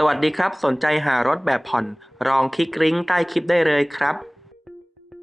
สวัสดีครับ สนใจหารถแบบผ่อนลองคลิกลิงก์ใต้คลิปได้เลยครับ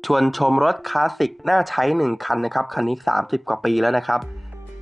ชวนชมรถคลาสสิกน่าใช้ 1 คันนะครับ คันนี้ 30 กว่าปีแล้วนะครับ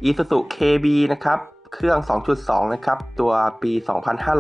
Isuzu KB นะครับ เครื่อง 2.2 นะครับ ตัวปี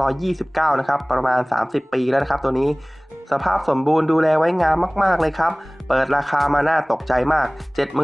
2529 นะครับ ประมาณ 30 ปีแล้วนะครับ ตัวนี้ สภาพสมบูรณ์ดูแลไว้งามมาก ๆ เลยครับ เปิดราคามาน่าตกใจมาก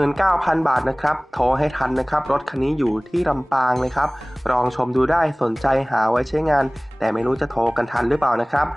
79,000 บาทนะครับ โทรให้ทันนะครับ รถคันนี้อยู่ที่ลำปางเลยครับ ลองชมดูได้สนใจหาไว้ใช้งาน แต่ไม่รู้จะโทรกันทันหรือเปล่านะครับ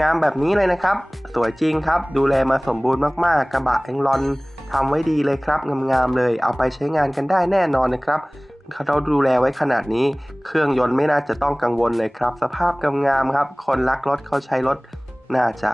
งามๆแบบนี้เลยนะครับ สวยจริงครับ ดูแลมาสมบูรณ์มาก ๆ กระบะเองลอนทำไว้ดีเลยครับ งามๆเลย เอาไปใช้งานกันได้แน่นอนนะครับเขาดูแลไว้ขนาดนี้ เครื่องยนต์ไม่น่าจะต้องกังวลเลยครับ สภาพงามๆครับ คนรักรถเขาใช้รถ น่าจะ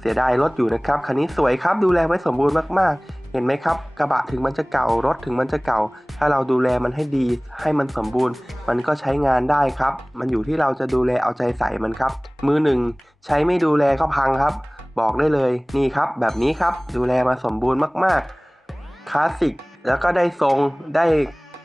เสียดายรถอยู่นะครับคันนี้สวยครับดูแลไว้สมบูรณ์มากๆ เห็นไหมครับ กระบะถึงมันจะเก่ารถถึงมันจะเก่า ถ้าเราดูแลมันให้ดีให้มันสมบูรณ์ มันก็ใช้งานได้ครับ มันอยู่ที่เราจะดูแลเอาใจใส่มันครับ มือหนึ่งใช้ไม่ดูแลก็พังครับ บอกได้เลยนี่ครับ แบบนี้ครับดูแลมาสมบูรณ์มากๆคลาสสิกแล้วก็ได้ทรงได้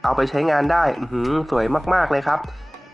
เอาไปใช้งานได้หือสวยมากๆเลยครับ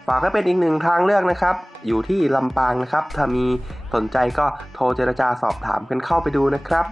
ฝากให้เป็นอีกหนึ่งทางเลือกนะครับ อยู่ที่ลำปางนะครับ ถ้ามีสนใจก็โทรเจรจาสอบถามกันเข้าไปดูนะครับ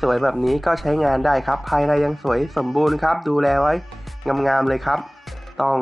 สวยๆแบบนี้ก็ใช้งานได้ครับ ภายในยังสวยสมบูรณ์ครับ ดูแลไว้งามๆเลยครับ ต้อง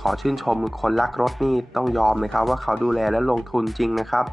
ขอชื่นชมคนรักรถนี่ต้องยอมเลยครับ ว่าเขาดูแลและลงทุนจริงนะครับ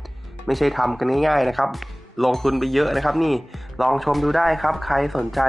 ไม่ใช่ทำกันง่ายๆนะครับ ลงทุนไปเยอะนะครับ นี่ลองชมดูได้ครับ ใครสนใจ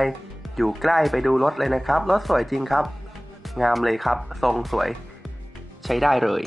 อยู่ใกล้ไปดูรถเลยนะครับรถสวยจริงครับ งามเลยครับ ทรงสวย ใช้ได้เลย